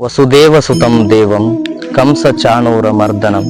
ವಸುದೇವ ಸುತಂ ದೇವಂ, ಕಂಸ ಚಾಣೂರ ಮರ್ದನಂ,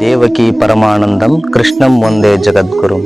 ದೇವಕಿ ಪರಮಾನಂದಂ, ಕೃಷ್ಣಂ ಒಂದೇ ಜಗದ್ಗುರು.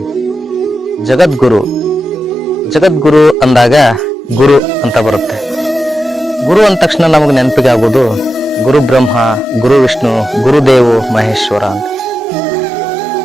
ಜಗದ್ಗುರು ಜಗದ್ಗುರು ಅಂದಾಗ ಗುರು ಅಂತ ಬರುತ್ತೆ. ಗುರು ಅಂದ ತಕ್ಷಣ ನಮಗೆ ನೆನಪಿಗೆ ಆಗೋದು ಗುರು ಬ್ರಹ್ಮ, ಗುರು ವಿಷ್ಣು ಗುರುದೇವು ಮಹೇಶ್ವರ ಅಂತ.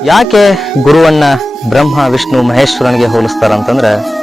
ಯಾಕೆ ಗುರುವನ್ನ ಬ್ರಹ್ಮ, ವಿಷ್ಣು, ಮಹೇಶ್ವರನಿಗೆ ಹೋಲಿಸ್ತಾರ ಅಂತಂದ್ರೆ,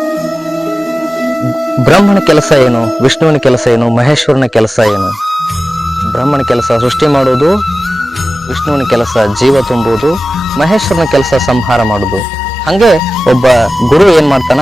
ಬ್ರಹ್ಮನ ಕೆಲಸ ಏನು, ವಿಷ್ಣುವಿನ ಕೆಲಸ ಏನು, ಮಹೇಶ್ವರನ ಕೆಲಸ ಏನು? ಬ್ರಹ್ಮನ ಕೆಲಸ ಸೃಷ್ಟಿ ಮಾಡುವುದು, ವಿಷ್ಣುವಿನ ಕೆಲಸ ಜೀವ ತುಂಬುವುದು ಮಹೇಶ್ವರನ ಕೆಲಸ ಸಂಹಾರ ಮಾಡುವುದು. ಹಂಗೆ ಒಬ್ಬ ಗುರು ಏನ್ ಮಾಡ್ತಾನ?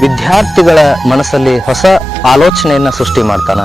ವಿದ್ಯಾರ್ಥಿಗಳ ಮನಸ್ಸಲ್ಲಿ ಹೊಸ ಆಲೋಚನೆಯನ್ನ ಸೃಷ್ಟಿ ಮಾಡ್ತಾನ.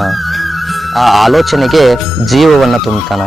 ಆ ಆಲೋಚನೆಗೆ ಜೀವವನ್ನ ತುಂಬತಾನ.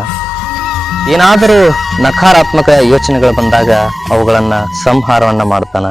ಏನಾದರೂ ನಕಾರಾತ್ಮಕ ಯೋಚನೆಗಳು ಬಂದಾಗ ಅವುಗಳನ್ನ ಸಂಹಾರವನ್ನ ಮಾಡ್ತಾನ.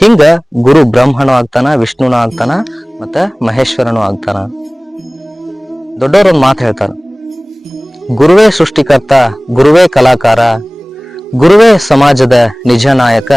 ಹಿಂಗ ಗುರು ಬ್ರಹ್ಮನು ಆಗ್ತಾನ, ವಿಷ್ಣುನು ಆಗ್ತಾನ, ಮತ್ತು ಮಹೇಶ್ವರನು ಆಗ್ತಾನ. ದೊಡ್ಡವರೊಂದು ಮಾತು ಹೇಳ್ತಾರೆ. ಗುರುವೇ ಸೃಷ್ಟಿಕರ್ತ, ಗುರುವೇ ಕಲಾಕಾರ, ಗುರುವೇ ಸಮಾಜದ ನಿಜ ನಾಯಕ,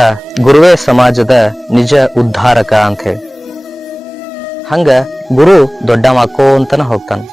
ಗುರುವೇ ಸಮಾಜದ ನಿಜ ಉದ್ಧಾರಕ ಅಂತ ಹೇಳಿ. ಹಂಗ ಗುರು ದೊಡ್ಡ ಅಂತಾನ ಹೋಗ್ತಾನೆ.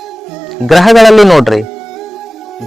ಗ್ರಹಗಳಲ್ಲಿ ನೋಡ್ರಿ,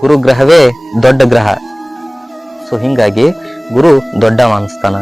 ಗುರು ಗ್ರಹವೇ ದೊಡ್ಡ ಗ್ರಹ. ಸೊ ಹಿಂಗಾಗಿ ಗುರು ದೊಡ್ಡ ಅನಿಸ್ತಾನ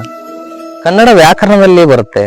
ಕನ್ನಡ ವ್ಯಾಕರಣದಲ್ಲಿ ಬರುತ್ತೆ,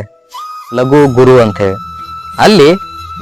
ಲಘು ಗುರು ಅಂತ ಹೇಳಿ. ಅಲ್ಲಿ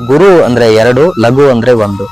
ಗುರು ಅಂದ್ರೆ ಎರಡು, ಲಘು ಅಂದ್ರೆ ಒಂದು.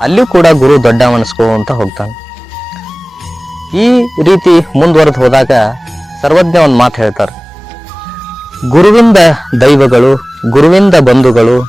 ಅಲ್ಲಿಯೂ ಕೂಡ ಗುರು ದೊಡ್ಡ ಅಂತ ಹೋಗ್ತಾನೆ. ಈ ರೀತಿ ಮುಂದುವರೆದು ಹೋದಾಗ ಸರ್ವಜ್ಞ ಒಂದು ಮಾತು ಹೇಳ್ತಾರೆ. ಗುರುವಿಂದ ದೈವಗಳು, ಗುರುವಿಂದ ಬಂಧುಗಳು,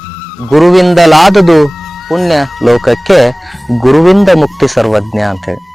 ಗುರುವಿಂದಲಾದದು ಪುಣ್ಯ ಲೋಕಕ್ಕೆ ಗುರುವಿಂದ ಮುಕ್ತಿ ಸರ್ವಜ್ಞ ಅಂತ ಹೇಳಿ.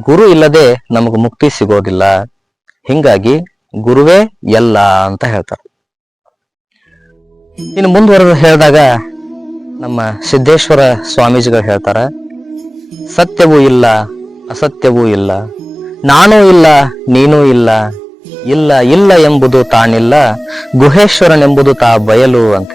ಗುರು ಇಲ್ಲದೆ ನಮಗೆ ಮುಕ್ತಿ ಸಿಗೋದಿಲ್ಲ. ಹಿಂಗಾಗಿ ಗುರುವೇ ಎಲ್ಲ ಅಂತ ಹೇಳ್ತಾರೆ. ಇನ್ನು ಮುಂದುವರೆದು ಹೇಳಿದಾಗ ನಮ್ಮ ಸಿದ್ದೇಶ್ವರ ಸ್ವಾಮೀಜಿಗಳು ಹೇಳ್ತಾರ, ಸತ್ಯವೂ ಇಲ್ಲ, ಅಸತ್ಯವೂ ಇಲ್ಲ, ನಾನೂ ಇಲ್ಲ, ನೀನೂ ಇಲ್ಲ ಇಲ್ಲ ಇಲ್ಲ ಎಂಬುದು ತಾನಿಲ್ಲ ಗುಹೇಶ್ವರನೆಂಬುದು ತಾ ಬಯಲು ಅಂತ.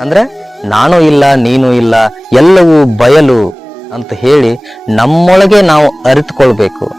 ಅಂದ್ರೆ, ನಾನು ಇಲ್ಲ, ನೀನು ಇಲ್ಲ, ಎಲ್ಲವೂ ಬಯಲು ಅಂತ ಹೇಳಿ ನಮ್ಮೊಳಗೆ ನಾವು ಅರಿತುಕೊಳ್ಬೇಕು.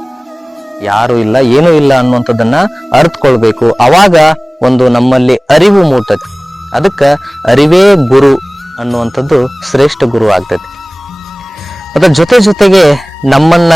ಯಾರು ಇಲ್ಲ, ಏನೂ ಇಲ್ಲ ಅನ್ನುವಂಥದ್ದನ್ನ ಅರಿತುಕೊಳ್ಬೇಕು. ಅವಾಗ ಒಂದು ನಮ್ಮಲ್ಲಿ ಅರಿವು ಮೂಡ್ತದೆ. ಅದಕ್ಕ ಅರಿವೇ ಗುರು ಅನ್ನುವಂಥದ್ದು ಶ್ರೇಷ್ಠ ಗುರು ಆಗ್ತದೆ. ಅದರ ಜೊತೆ ಜೊತೆಗೆ ನಮ್ಮನ್ನ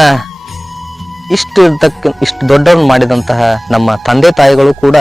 ಇಷ್ಟು ಇರ್ತಕ್ಕ, ಇಷ್ಟು ದೊಡ್ಡವ್ರನ್ನ ಮಾಡಿದಂತಹ ನಮ್ಮ ತಂದೆ ತಾಯಿಗಳು ಕೂಡ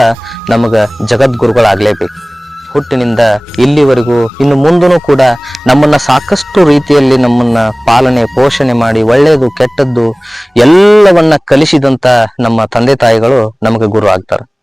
ನಮಗ ಜಗದ್ಗುರುಗಳಾಗಲೇಬೇಕು. ಹುಟ್ಟಿನಿಂದ ಇಲ್ಲಿವರೆಗೂ, ಇನ್ನು ಮುಂದೂ ಕೂಡ ನಮ್ಮನ್ನ ಸಾಕಷ್ಟು ರೀತಿಯಲ್ಲಿ ನಮ್ಮನ್ನ ಪಾಲನೆ, ಪೋಷಣೆ ಮಾಡಿ ಒಳ್ಳೆಯದು ಕೆಟ್ಟದ್ದು ಎಲ್ಲವನ್ನ ಕಲಿಸಿದಂತ ನಮ್ಮ ತಂದೆ ತಾಯಿಗಳು ನಮಗೆ ಗುರು ಆಗ್ತಾರೆ.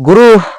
ಗುರು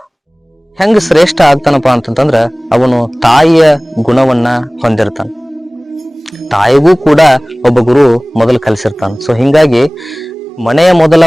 ಹೆಂಗ್ ಶ್ರೇಷ್ಠ ಆಗ್ತಾನಪ್ಪ ಅಂತಂತಂದ್ರೆ ಅವನು ತಾಯಿಯ ಗುಣವನ್ನ ಹೊಂದಿರ್ತಾನ. ತಾಯಿಗೂ ಕೂಡ ಒಬ್ಬ ಗುರು ಮೊದಲು ಕಲಿಸಿರ್ತಾನ. ಸೊ ಹಿಂಗಾಗಿ ಮನೆಯ ಮೊದಲ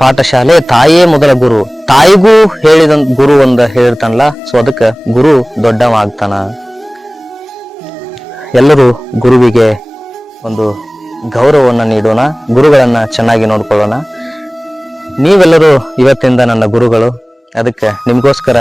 ಪಾಠಶಾಲೆ ತಾಯಿಯೇ ಮೊದಲ ಗುರು. ತಾಯಿಗೂ ಹೇಳಿದ ಗುರು ಒಂದ ಹೇಳಿರ್ತಾನಲ್ಲ ಸೊ ಅದಕ್ಕೆ ಗುರು ದೊಡ್ಡವ ಆಗ್ತಾನ ಎಲ್ಲರೂ ಗುರುವಿಗೆ ಒಂದು ಗೌರವವನ್ನು ನೀಡೋಣ, ಗುರುಗಳನ್ನ ಚೆನ್ನಾಗಿ ನೋಡ್ಕೊಳ್ಳೋಣ. ನೀವೆಲ್ಲರೂ ಇವತ್ತಿಂದ ನನ್ನ ಗುರುಗಳು, ಅದಕ್ಕೆ ನಿಮಗೋಸ್ಕರ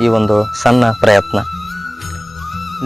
ಈ ಒಂದು ಸಣ್ಣ ಪ್ರಯತ್ನ.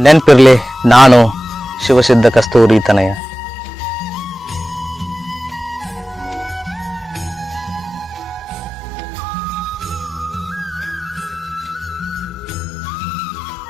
ನೆನಪಿರ್ಲಿ ನಾನು ಶಿವಸಿದ್ಧ ಕಸ್ತೂರಿ ತನಯ.